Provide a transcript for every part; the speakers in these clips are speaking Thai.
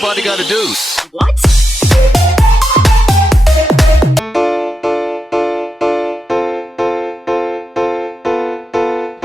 party gotta do? What?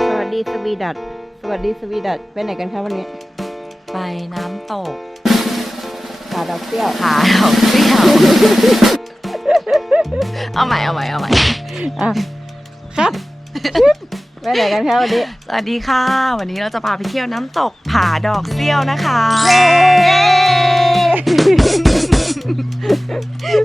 สวัสดีสวีดัตสวัสดีสวีดัตไปไหนกันคะวันนี้ ไปน้ำตกผาดอกเปี้ยวผาดอกเปรี้ยว เอาใหม่เอาใหม่เอาใหม่อะครับไปไหนกันคะวันนี้ สวัสดีค่ะ วันนี้เราจะพาไปเที่ยวน้ำตกผาดอกเซี่ยวนะคะ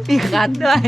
มีคันด้วย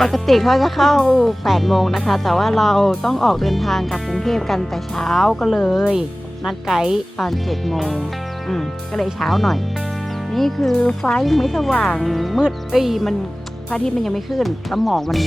ปกติเขาจะเข้า 8 โมงนะคะ แต่ว่าเราต้องออกเดินทางกลับกรุงเทพกันแต่เช้าก็เลย นัดไกด์ตอน 7 โมง อืม ก็เลยเช้าหน่อย นี่คือฟ้ายังไม่สว่างมืด เอ้ย มันพระอาทิตย์มันยังไม่ขึ้นแล้วหมอกมัน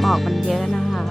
หมอกมันเยอะนะคะ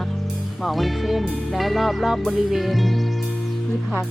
หมอกมันขึ้น แล้วรอบรอบบริเวณที่พัก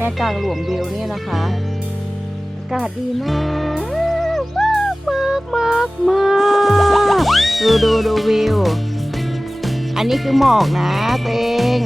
แม่กลางหลวงวิวเนี่ยนะคะอากาศดีมากมากมากมากมากดูดูดูวิว อันนี้คือหมอกนะตัวเอง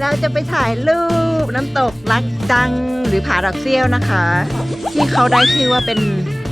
เราจะไปถ่ายรูปน้ำตกลักจังหรือผาดอกเซี่ยวนะคะ ที่เขาได้ชื่อว่าเป็น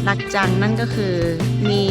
ลักจังนั่นก็คือมี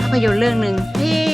ภาพยนตร์เรื่องหนึ่งที่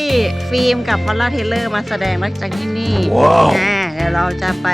ฟิล์มกับพอลล่าเทเลอร์มาแสดงลักจังที่นี่ว้าวอ่าเดี๋ยวเราจะไป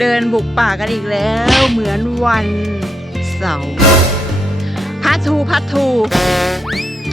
เดินบุกป่ากันอีกแล้ว เหมือนวันเสาร์พาร์ททูพาร์ททู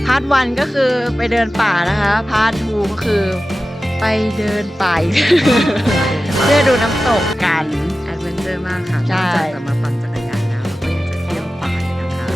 พาร์ทวันก็คือไปเดินป่านะคะพาร์ททูก็คือไปเดินป่าอีกเพื่อดูน้ำตกกันแอดเวนเจอร์มากค่ะใช่นอกจากจะมาปั่นจักรยานแล้วเราก็ยังจะเที่ยวป่าอีกนะคะ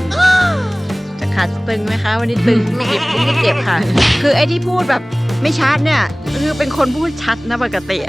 จะขาดตึงไหมคะ วันนี้ตึงเจ็บไม่เจ็บค่ะ คือไอ้ที่พูดแบบไม่ชัดเนี่ย คือเป็นคนพูดชัดนะปกติ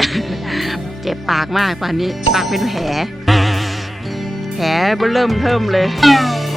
เจ็บปากมากป่านนี้ ปากเป็นแผล แผลเริ่มเทิมเลย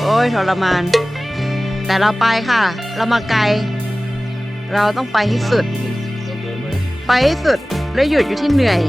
โอ้ยทรมาน แต่เราไปค่ะ เรามาไกล เราต้องไปให้สุด ไปให้สุดแล้วหยุดอยู่ที่เหนื่อย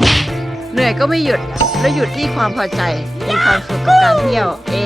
เหนื่อยก็ไม่หยุดแล้วหยุดที่ความพอใจมีความสุขกับการเที่ยว เอ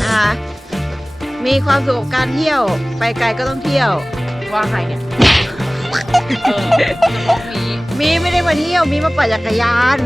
นะคะมีความสุขกับการเที่ยว ไปไกลก็ต้องเที่ยวว่าใครเนี่ย มี ไม่ได้มาเที่ยวมีมาปั่นจักรยาน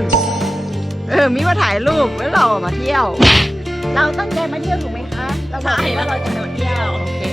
เออมีมาถ่ายรูปแล้วเรามาเที่ยว เราตั้งใจมาเที่ยวถูกไหมคะ เราบอกใช่แล้วเราจะมาเที่ยว โอเค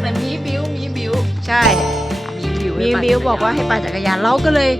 แต่มีบิวมีบิวใช่ มีบิวมีบิวบอกว่าให้ปั่นจักรยานเราก็เลย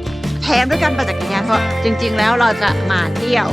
แถมด้วยกันปั่นจักรยานเพราะจริง ๆ แล้วเราจะมาเที่ยว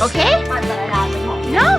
โอเคปั่นจักรยานเป็นของเนาะ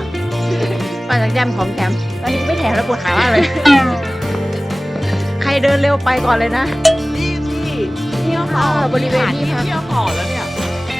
ปั่นจักรยานของแถมตอนนี้ไม่แถมแล้วปวดขามากเลย ใครเดินเร็วไปก่อนเลยนะนี่นี่เที่ยว ค่ะบริเวณที่พัก เที่ยวขอแล้วเนี่ย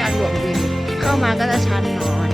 การหลวงวิวเข้ามาก็จะชันหน่อย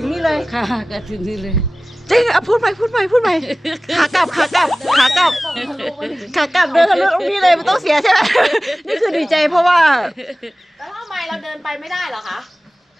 ถึงนี่เลยค่ะก็ถึงนี่เลยจริงอะพูดไปพูดไปพูดไปขากลับขากลับขากลับขากลับเดินทะลุตรงนี้เลยมันต้องเสียใช่ไหมนี่คือดีใจเพราะว่าแล้วทำไมเราเดินไปไม่ได้เหรอคะ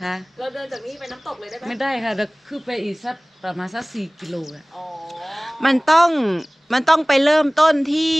ฮะเราเดินจากนี้ไปน้ำตกเลยได้ไหมไม่ได้ค่ะเราคือไปอีกสักประมาณสักสี่กิโลอะอ๋อมันต้องมันต้องไปเริ่มต้นที่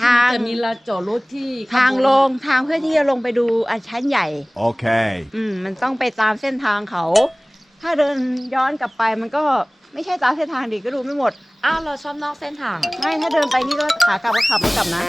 ทางจะมีลานจอดรถที่ทางลงทางเพื่อที่จะลงไปดูอันชั้นใหญ่ Okay. อืมมันต้องไปตามเส้นทางเขา ถ้าเดินย้อนกลับไปมันก็ไม่ใช่ตามเส้นทางดิก็ดูไม่หมด อ้าวเราชอบนอกเส้นทาง ไม่ถ้าเดินไปนี่ก็ขากลับก็ขับไม่กลับนะ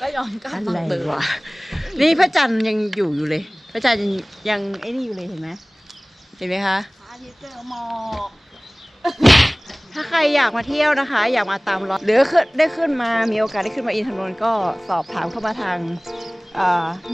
ก็ย้อนกลับอะมาไรเดินวะ นี่พระจันทร์ยังอยู่อยู่เลย พระจันทร์ยังยังไอ้นี่อยู่เลยเห็นไหมเห็นไหมคะอาทิตย์เจอหมอกถ้าใครอยากมาเที่ยวนะคะ อยากมาตามรอยหรือขึ้นได้ขึ้นมามีโอกาสได้ขึ้นมาอินทนนท์ก็สอบถามเข้ามาทางเอ่อ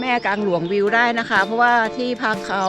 แม่กลางหลวงวิวได้นะคะ เพราะว่าที่พักเขา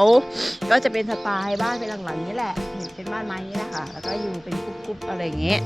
ก็จะเป็นสไตล์บ้านเป็นหลังๆนี้แหละ เป็นบ้านไม้นี่แหละค่ะ แล้วก็อยู่เป็นกรุ๊ปๆอะไรอย่างเงี้ย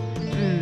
ม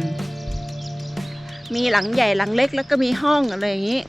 มีหลังใหญ่หลังเล็กแล้วก็มีห้องอะไรอย่างงี้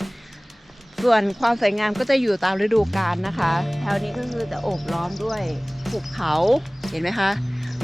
ส่วนความสวยงามก็จะอยู่ตามฤดูกาลนะคะ แถวนี้ก็คือจะโอบล้อมด้วยภูเขาเห็นไหมคะ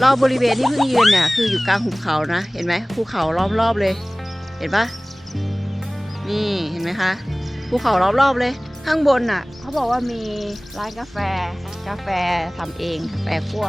รอบบริเวณที่เพิ่งยืนเนี่ยคืออยู่กลางหุบเขานะ เห็นไหมภูเขาล้อมรอบเลย เห็นปะนี่เห็นไหมคะ ภูเขาล้อมรอบเลย ข้างบนน่ะ เขาบอกว่ามีร้านกาแฟ กาแฟทำเองกาแฟคั่ว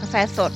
กาแฟสด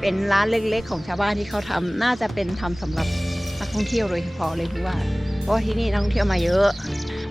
เป็นร้านเล็กๆ ของชาวบ้านที่เขาทำน่าจะเป็นทำสำหรับนักท่องเที่ยวโดยเฉพาะเลยพี่ว่า เพราะว่าที่นี่นักท่องเที่ยวมาเยอะ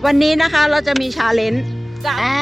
วันนี้นะคะเราจะมีชาเลนจ์จับอ่า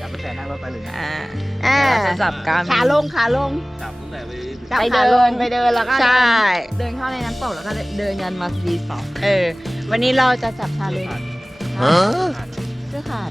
จับไปแต่นั่งรถไปเลยนะอ่าอ่าเราจะจับกันขาลงขาลงจับตั้งแต่ไป จับไปขาเดิลนงไปเดินแล้วก็ใช่ เดินเข้าในน้ำตกแล้วก็เดินกันมารีสอร์ทเออ วันนี้เราจะจับชาเลนจ์เสื้อขาด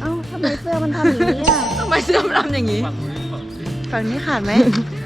เอ้าทำไมเสื้อมันทำอย่างนี้อะทำไมเสื้อมันทำอย่างนี้ฝั่งนู้นฝั่งนี้ฝั่งนี้ขาดไหม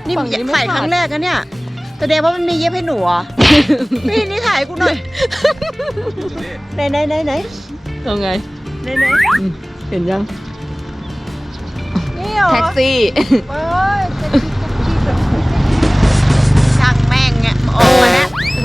นี่ฝั่งนี้ไม่ใส่ขาดครั้งแรกกันเนี่ยแสดงว่ามันมีเย็บให้หนูเหรอพี่นี่ถ่ายกูหน่อยไหนไหนไหนไหนยังไงไหนไหนเห็นยังนี่เหรอแท็กซี่เอ้ย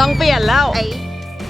ต้องเปลี่ยนแล้วไอ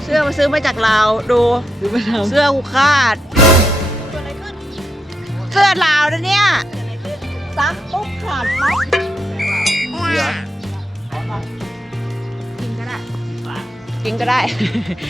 เสื้อมาซื้อมาจากลาวดูดูไปทเสื้อกูขาดเสื้อลาวนะเนี่ยซักปุ๊บขาดปั๊บเหลือกินก็ได้ กินก็ได้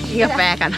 กินกาแฟกัน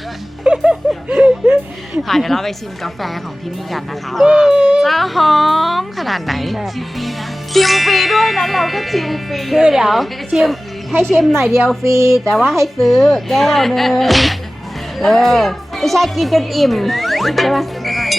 ค่ะเดี๋ยวเราไปชิมกาแฟของที่นี่กันนะคะว่าจะหอมขนาดไหนชิมฟรีด้วยนะเราก็ชิมฟรีคือเดี๋ยวชิม ให้ชิมหน่อยเดียวฟรี แต่ว่าให้ซื้อแก้วหนึ่งเออไม่ใช่กินจนอิ่มใช่ไหม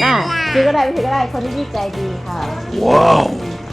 น่ะซื้อก็ได้ไม่ซื้อก็ได้คนที่นี่ใจดีค่ะ ว้าว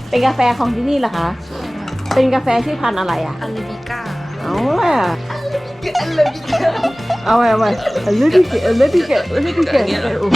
เป็นกาแฟของที่นี่เหรอคะ เป็นกาแฟที่อพันธุ์อะไรอะอัลลิบิก้าเอาเลยอะเอาไปเอาไปเอลิบิเกเอลิบิเกเอลิบิเกโอ้โห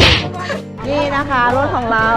นี่นะคะรถของเรา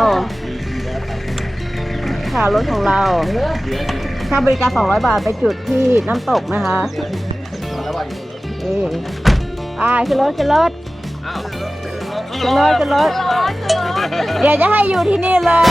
ค่ะรถของเรา ค่าบริการ 200 บาทไปจุดที่น้ำตกนะคะนี่ไปขึ้นรถขึ้นรถอ้าวขึ้นรถขึ้นรถเดี๋ยวจะให้อยู่ที่นี่เลย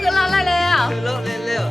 คือร้านอะไรเลยอะเร็วเร็วเร็ว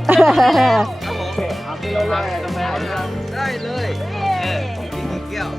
ครับผมเอาไปลงเลยได้เลยเออกินกี่แก้ว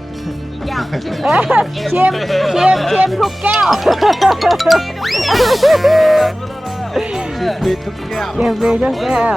ชิมชิมชิมทุกแก้วมีทุกแก้วชิมทุกแก้ว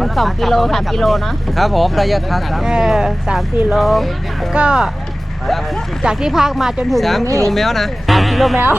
มาประมาณ2กิโล3กิโลเนาะครับผมระยะทางเออสามกิโลก็จากที่พักมาจนถึงสามกิโลเมตรนะ สามกิโลเมตร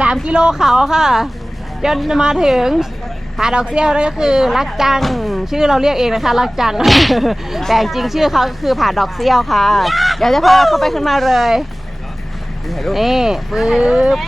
สามกิโลเขาค่ะ จนมาถึงผาดอกเซี่ยวนั่นก็คือรักจังชื่อเราเรียกเองนะคะรักจัง แต่จริงๆชื่อเขาก็คือผาดอกเซี่ยวค่ะ เดี๋ยวจะพาเข้าไปขึ้นมาเลย นี่ปึ๊บ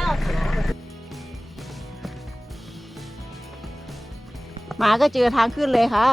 มาก็เจอทางขึ้นเลยค่ะ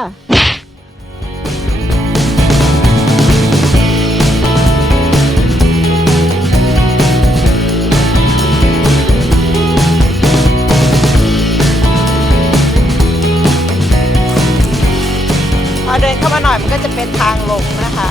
พอเดินเข้ามาหน่อยมันก็จะเป็นทางลงนะคะ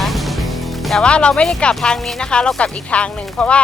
แต่ว่าเราไม่ได้กลับทางนี้นะคะ เรากลับอีกทางหนึ่งเพราะว่า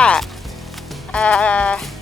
เ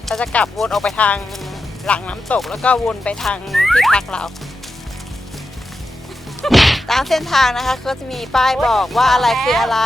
เราจะกลับวนออกไปทางหลังน้ำตก แล้วก็วนไปทางที่พักเราามเส้นทางนะคะก็จะมีป้ายบอกว่าอะไรคืออะไร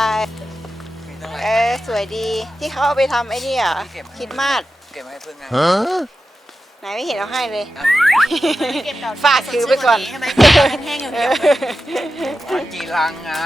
เออสวยดีที่เขาเอาไปทำไอ้นี่อะคิดมากเก็บไว้เพื่อนไงไหนไม่เห็นเอาให้เลยฝากถือไปก่อนทำไมแห้งๆอย่างเดียวจีรังนะ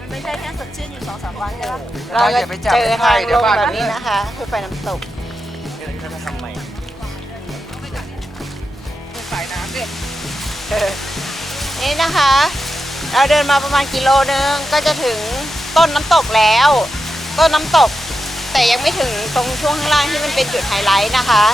มันไม่ใช่แค่สดชื่นอยู่สองสามวันใช่ปะเราจะเจอทางลงแบบนี้นะคะคือไปน้ำตก เดินเข้ามาทำไมนี่ นะคะ เราเดินมาประมาณกิโลนึงก็จะถึงต้นน้ำตกแล้ว ต้นน้ำตก แต่ยังไม่ถึงตรงช่วงข้างล่างที่มันเป็นจุดไฮไลท์นะคะ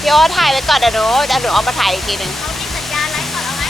พี่โอตถ่ายไว้ก่อนเดี๋ยวหนูเดี๋ยวหนูเอามาถ่ายอีกทีหนึ่งเขามีสัญญาณไลฟ์ก่อนเอาไหม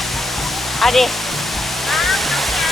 เอาดิน้องน้องเนี้ย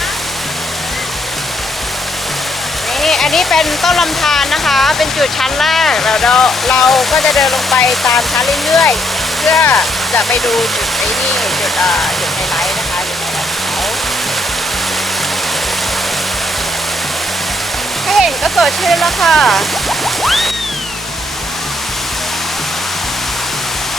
นี่อันนี้เป็นต้นลำธารนะคะ เป็นจุดชั้นแรกแล้วเราเราก็จะเดินลงไปตามชั้นเรื่อยๆเพื่อจะไปดูจุดไอ้นี่จุดเอ่อจุดไฮไลท์นะคะจุดไฮไลท์ของเขาถ้าเห็นก็สดชื่นแล้วค่ะ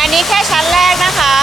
อันนี้แค่ชั้นแรกนะคะ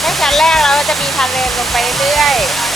แค่ชั้นแรกเราจะมีทางเดินลงไปเรื่อยๆ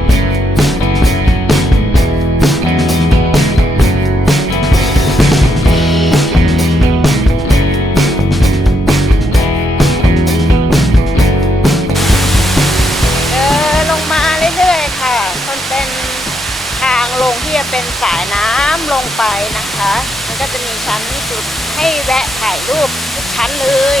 สายน้ำลงไปนะคะ มันก็จะมีชั้นจุดให้แวะถ่ายรูปทุกชั้นเลย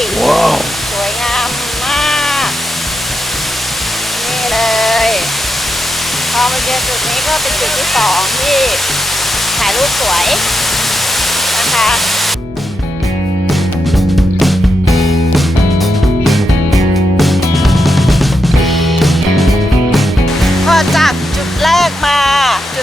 สวยงามมาก นี่เลย พอมาเจอจุดนี้ก็เป็นจุดที่สองที่ถ่ายรูปสวยนะคะ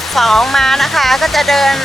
1.2 มานะคะ ก็จะเดิน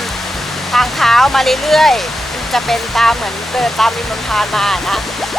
ทางเท้ามาเรื่อยๆ จะเป็นตามเหมือนเดินตามริมลำธารมานะ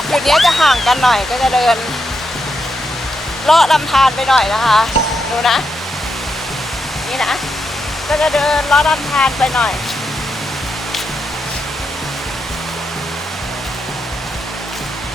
จุดนี้จะห่างกันหน่อยก็จะเดินเลาะลำธารไปหน่อยนะคะ ดูนะ นี่นะ ก็จะเดินเลาะลำธารไปหน่อย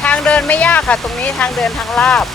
ทางเดินไม่ยากค่ะ ตรงนี้ทางเดินทางลาบ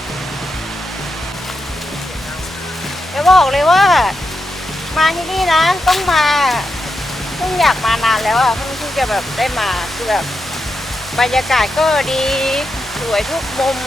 จะบอกเลยว่า มาที่นี่นะ ต้องมาเพิ่งอยากมานานแล้วอะเพิ่งเพิ่จะแบบได้มาคือแบบบรรยากาศก็ดีสวยทุกมุม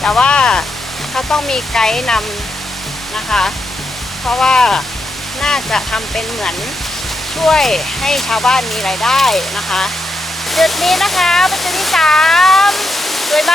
แต่ว่าเขาต้องมีไกด์นำนะคะ เพราะว่าน่าจะทำเป็นเหมือนช่วยให้ชาวบ้านมีรายได้นะคะจุดนี้นะคะเป็นจุดที่สามสวยไหม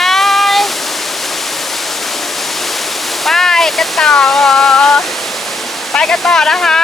ไปกันต่อ ไปกันต่อนะคะ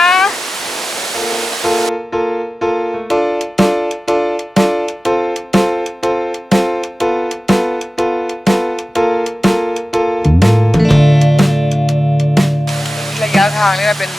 ระยะทางนี่เป็น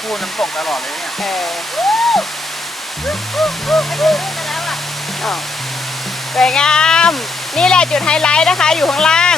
คู่น้ำตกตลอดเลยเนี่ยเออไปถึงนู่นกันแล้วอะอ้าวสวยงาม นี่แหละจุดไฮไลท์นะคะ อยู่ข้างล่าง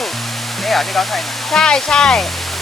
นี่เหรอที่เขาใส่มาใช่ใช่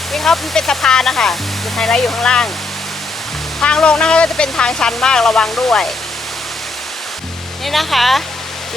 ที่เขาเป็นสะพานนะคะจุดไฮไลท์อยู่ข้างล่าง ทางลงนะคะก็จะเป็นทางชันมากระวังด้วย นี่นะคะ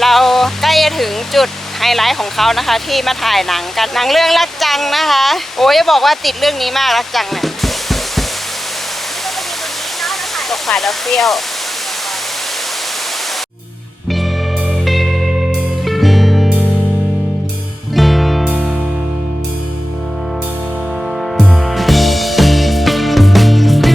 เราใกล้จะถึงจุดไฮไลท์ของเขานะคะ ที่มาถ่ายหนังกันหนังเรื่องรักจังนะคะ โอ้ยจะบอกว่าติดเรื่องนี้มากรักจังเนี่ยนี่ก็ไปยืนตรงนี้เนาะแล้วถ่ายตกขายแล้วเปรี้ยว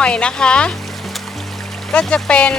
น่อยนะคะ ก็จะเป็น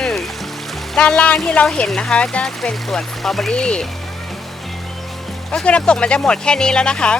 ด้านล่างที่เราเห็นนะคะ จะเป็นสวนสตรอเบอรี่ ก็คือน้ำตกมันจะหมดแค่นี้แล้วนะคะ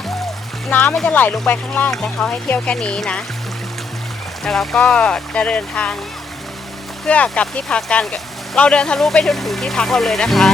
น้ำมันจะไหลลงไปข้างล่างแต่เขาให้เที่ยวแค่นี้นะแล้วเราก็จะเดินทางเพื่อกลับที่พักกัน เราเดินทะลุไปจนถึงที่พักเราเลยนะคะ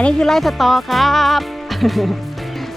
นนี้คือไร่สตอครับ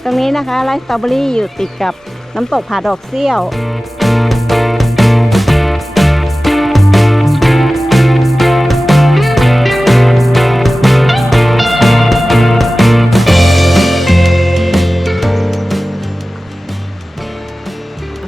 ตรงนี้นะคะไร่สตรอเบอรี่อยู่ติดกับน้ำตกผาดอกเซี่ยว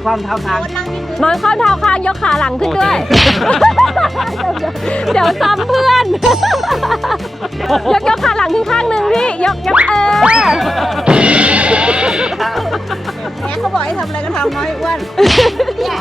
ความเท้าทางนอนข้อเท้าค้างยกขาหลังขึ้นด้วย เดี๋ยวซ้ำเพื่อน ยกยกขาหลังขึ้นข้างหนึ่งพี่ ยกยกเออแม่เขาบอกให้ทำอะไรก็ทำน้อยอ้วนเนี่ย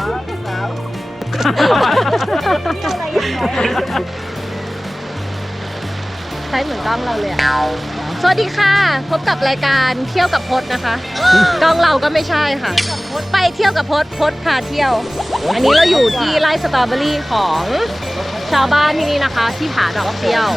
ใช้เหมือนกล้องเราเลยอะสวัสดีค่ะ พบกับรายการเที่ยวกับพดนะคะ กล้องเราก็ไม่ใช่ค่ะ ไปเที่ยวกับพดพดพาเที่ยว อันนี้เราอยู่ที่ไร่สตรอเบอรี่ของ ชาวบ้านที่นี่นะคะ ที่ผาดอกเที่ยว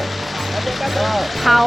เขา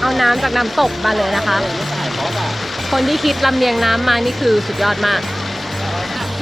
เอาน้ำจากน้ำตกมาเลยนะคะ คนที่คิดลำเลียงน้ำมานี่คือสุดยอดมาก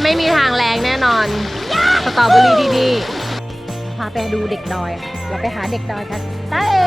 ไม่มีทางแรงแน่นอน สตรอเบอรี่ที่นี่พาไปดูเด็กดอยค่ะเราไปหาเด็กดอยกันตาเอ๋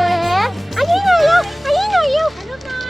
อันนี้หน่อยเร็วอันนี้หน่อยเร็ว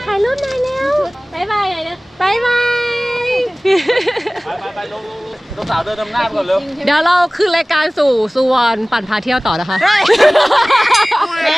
ถ่ายรูปหน่อยเร็วบายบายหน่อยนะบายบาย ไปไปไปลงลง ลงสาวเดินนำหน้าไปก่อนเร็วเดี๋ยวเราคือรายการสู่สุวรรณปั่นพาเที่ยวต่อนะคะ แหม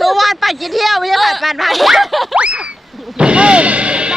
สุวรรณปั่นกินเที่ยวไม่ใช่ปั่นปั่นพาเที่ยว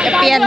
จะเปลี่ยน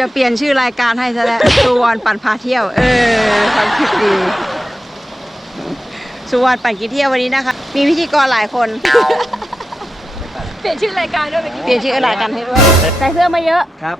จะเปลี่ยนชื่อรายการให้ซะแล้วสุวรรณปั่นพาเที่ยว เออความคิดดีสุวรรณปั่นกินเที่ยววันนี้นะคะ มีพิธีกรหลายคน เปลี่ยนชื่อรายการด้วยเมื่อกี้เปลี่ยนชื่อรายการให้ด้วยใส่เสื้อมาเยอะ ครับ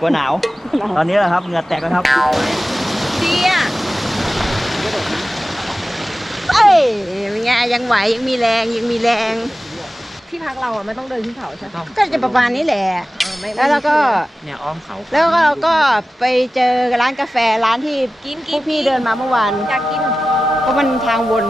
กลัวหนาว ตอนนี้แหละครับ เหงื่อแตกแล้วครับ เดียเอ้ ยเป็นไงยังไหวยังมีแรงยังมีแรง ที่พักเราอะไม่ต้องเดินขึ้นเขาใช่ไหมก็จะประมาณนี้แหละ เออไม่แล้วเราก็เนี่ยอ้อมเขาแล้วก็เราก็ไปเจอร้านกาแฟร้านที่กินพกิวนกพี่เดินมาเมื่อวานอยากกินเพราะมันทางวน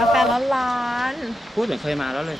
กาแฟร้อนพูดเหมือนเคยมาแล้วเลย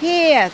พี่อะ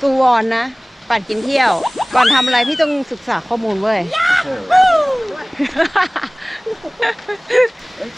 สุวรรณนะ ปั่นกินเที่ยว ก่อนทำอะไรพี่ต้องศึกษาข้อมูลเว้ย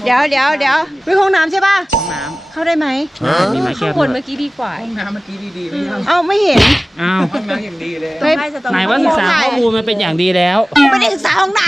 เดี๋ยวเดี๋ยวเดี๋ยวมีห้องน้ำใช่ป่ะ ห้องน้เข้าได้ไหมำมีไม้ๆแคข้างบบนเมื่อกี้ดีกว่า ห้องน้ำเมื่อกี้ดีๆไม่ใช่เอ้าไม่เห็นอ้าวห้องน้ำอย่างดีเลยเฮ้ยไหนว่าศึกษาข้อมูลมันเป็นอย่างดีแล้ว ไม่ได้ศึกษาห้องน้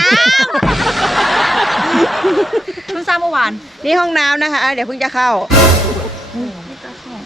เพิ่งทราบเมื่อวานำ นี่ห้องน้ำนะคะ เดี๋ยวเพิ่งจะเข้า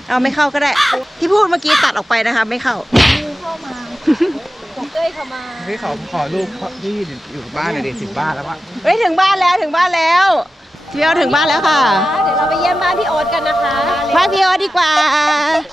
เอาไม่เข้าก็ได้ ที่พูดเมื่อกี้ตัดออกไปนะคะ ไม่เข้า เต้ยเข้ามาพี่ขอขอรูปที่อยู่บ้านหน่อยดิสิบบ้านแล้ววะเฮ้ยถึงบ้านแล้วถึงบ้านแล้วพี่โอ๊ตถึงบ้านแล้วค่ะ เดี๋ยวเราไปเยี่ยมบ้านพี่โอ๊ตกันนะคะพาพี่โอ๊ตดีกว่า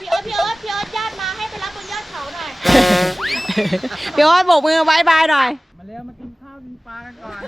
พี่โอ๊ตพี่โอ๊ตพี่โอ๊ตญาติมาให้ไปรับบนยอดเขาหน่อย พี่โอ๊ตโบกมือบายบายหน่อย มาเร็วมากินข้าวกินปลากันก่อน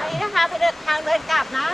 อันนี้นะคะไปเดินทางเดินกลับนะ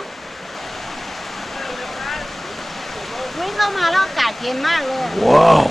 วิ่งเข้ามาแล้วอากาศเย็นมากเลย ว้าว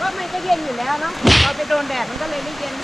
ก็มันก็เย็นอยู่แล้วเนาะเราไปโดนแดดมันก็เลยไม่เย็น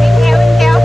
วิ่งแถววิ่งแถว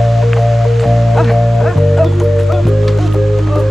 เอ้ยเอ้ยเอ้ยเอ้ยเอ้ย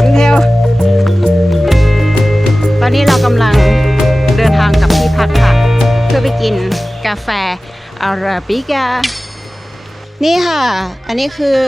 วิ่งแถวตอนนี้เรากำลังเดินทางกลับที่พักค่ะ เพื่อไปกินกาแฟอาราบิกา นี่ค่ะ อันนี้คือ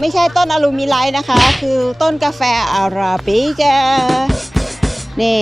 ไม่ใช่ต้นอลูมิไลท์นะคะ คือต้นกาแฟอาราบิกานี่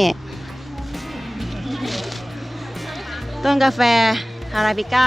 ต้นกาแฟอาราบิก้า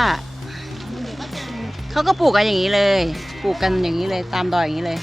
เขาก็ปลูกกันอย่างนี้เลย ปลูกกันอย่างนี้เลยตามดอยอย่างนี้เลย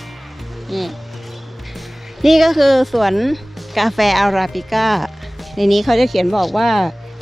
นี่ นี่ก็คือสวนกาแฟอาราบิก้า ในนี้เขาจะเขียนบอกว่า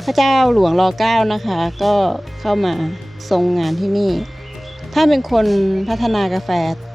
พระเจ้าหลวงรอเก้านะคะ ก็เข้ามาทรงงานที่นี่ ท่านเป็นคนพัฒนากาแฟ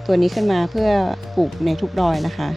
ตัวนี้ขึ้นมาเพื่อปลูกในทุกดอยนะคะ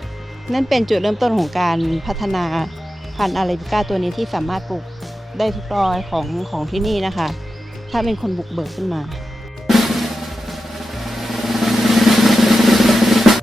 นั่นเป็นจุดเริ่มต้นของการพัฒนาพันธุ์อาราบิก้าตัวนี้ที่สามารถปลูกได้ทุกดอยของของที่นี่นะคะ ถ้าเป็นคนบุกเบิกขึ้นมา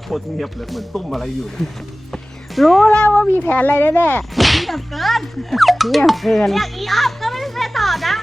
โคตรเงียบเลยเหมือนตุ้มอะไรอยู่รู้แล้วว่ามีแผนอะไรแน่ๆเงียบเกินเงียบเกิน อยากอีออฟก็ไม่ได้เคยตอบนะ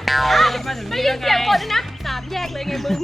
ไม่ยินเสียงกดด้วยนะสามแยกเลยไงมึง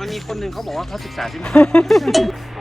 มันมีคนหนึ่งเขาบอกว่าเขาศึกษาที่ไหน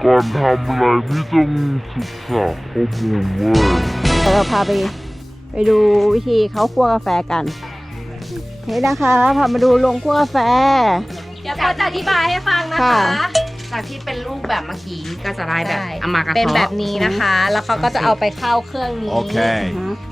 ก่อนทำอะไรพี่ต้องศึกษาข้อมูลเว้ยเดี๋ยวเราพาไป ไปดูวิธีเขาคั่วกาแฟกัน นี่นะคะพามาดูโรงคั่วกาแฟ เดี๋ยวเขาจะอธิบายให้ฟังนะคะค่ะ จากที่เป็นรูปแบบเมื่อกี้ก็จะได้แบบใช่เอามากระเป็นเทาะ แบบนี้นะคะ แล้วเขาก็จะเอาไปเข้าเครื่องนี้ Okay.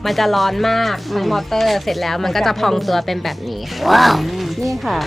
มันจะร้อนมากอืมมอเตอร์เสร็จแล้วมันก็จะพองตัวเป็นแบบนี้ค่ะว้าวนี่ค่ะ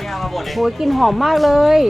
โหกลินหอมมากเลย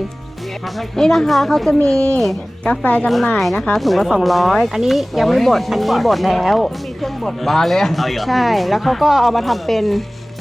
นี่นะคะเขาจะมีกาแฟจำหน่ายนะคะ ถุงละ200 อันนี้ยังไม่บด อันนี้บดแล้วบานเลยอะใช่ แล้วเขาก็เอามาทำเป็น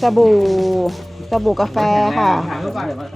สบู่ สบู่กาแฟค่ะ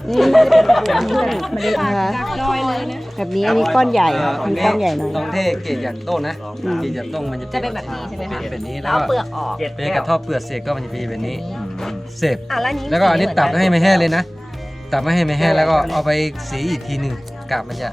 นี่เป็นสบู่เมล็ดนะคะแบบนี้อันนี้ก้อนใหญ่อันนี้ก้อนใหญ่หน่อยตรงที่เกล็ดจากต้นนะเกล็ดจากต้นมันจะจะเป็นแบบนี้ใช่ไหมคะ เป็นแบบนี้แล้แล้ววเอาเปลือกออกเป็นกระเทบเปลือกเสร็จก็มันจะเป็นแบบนี้เสร็จอะแล้วนี้แล้วก็อันนี้ตับให้ไม่แห้งเลยนะ ตับไม่ให้ไม่แห้งแล้วก็เอาไปสีอีกทีหนึ่งกาบมันจะ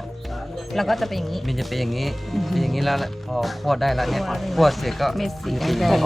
แล้วก็จะเป็นอย่างนี้ มันจะเป็นอย่างนี้เป็นอย่างนี้แล้วแหละพอคั่วได้แล้วเนี่ยคั่วเสร็จก็เม็ดสีมันจะไปเป็น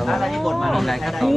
อบครับผมมีหลายขั้นตอน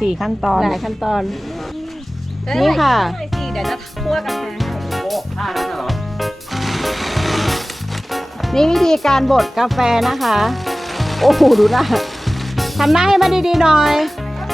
สี่ขั้นตอนหลายขั้นตอน นี่นี่ค่ะสิเดี๋ยวจะคั่วกาแฟให้นี่วิธีการบดกาแฟนะคะ โอ้โหดูหน้าทำหน้าให้มันดีๆหน่อย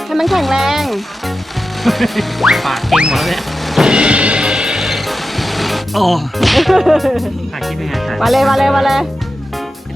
ให้มันแข็งแรง ปากเก่งหมดแล้วเนี่ยโอ้ถ่ายคลิปยังไงถ่ายมาเลยมาเลยมาเลย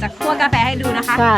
จะคั่วกาแฟให้ดูนะคะค่ะ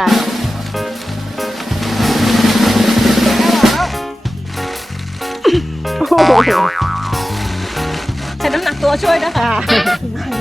ใช้น้ำหนักตัวช่วยนะคะค่ะ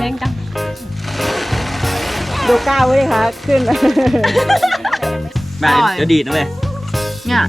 แรงจัง ดูก้าวไว้ดิคะขึ้น แม่เดี๋ยวดีดนะเว้ยเนี่ย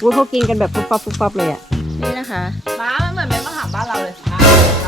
วุ้ยเขากินกันแบบฟุบฟับฟุบฟับเลยอะ นี่นะคะม้ามันเหมือนเป็นมะขามบ้านเราเลย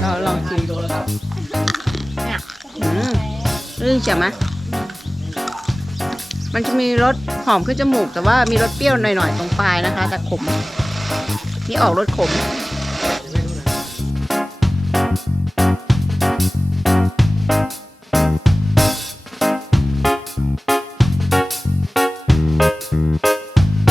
เราลองชิมอืมรื่นเฉียวไหมมันจะมีรสหอมขึ้นจมูก แต่ว่ามีรสเปรี้ยวหน่อยๆตรงปลายนะคะ แต่ขม นี่ออกรสขม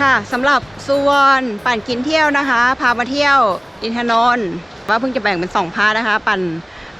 ค่ะสำหรับสุวรรณปั่นกินเที่ยวนะคะ พามาเที่ยวอินทนนท์ ว่าเพิ่งจะแบ่งเป็นสองพาร์ทนะคะ ปั่น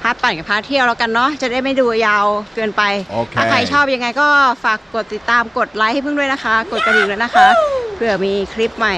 พาร์ทปั่นกับพาร์ทเที่ยวแล้วกันเนาะจะได้ไม่ดูยาวเกินไปโอเคถ้าใครชอบยังไงก็ฝากกดติดตามกดไลค์ให้เพิ่งด้วยนะคะ กดกระดิ่งด้วยนะคะเผื่อมีคลิปใหม่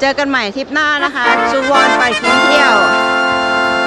เจอกันใหม่ทริปหน้านะคะสุวรรณปั่นกินเที่ยว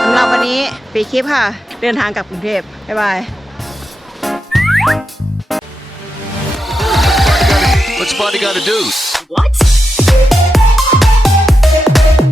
สำหรับวันนี้ปีคลิปค่ะ เดินทางกลับกรุงเทพบ๊ายบาย What's Buddy gotta do?